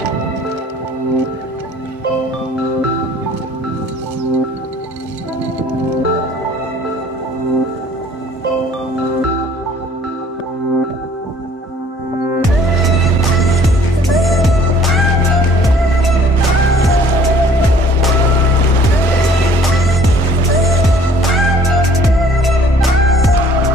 thank you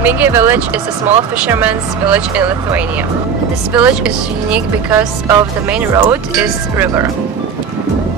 Mingė village is a small fisherman's village in Lithuania. This village is unique because of the main road is river.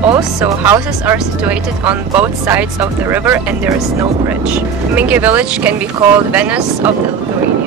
Also, houses are situated on both sides of the river and there is no bridge. Mingė village can be called Venice of the Lithuania.